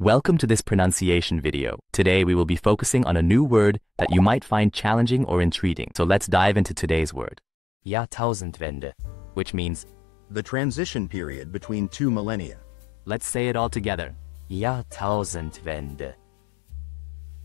Welcome to this pronunciation video. Today we will be focusing on a new word that you might find challenging or intriguing. So let's dive into today's word. Jahrtausendwende, which means, The transition period between two millennia. let's say it all together. Jahrtausendwende.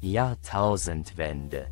Jahrtausendwende.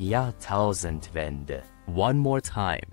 Jahrtausendwende. One more time.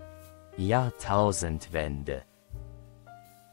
Jahrtausendwende.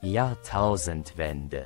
Jahrtausendwende.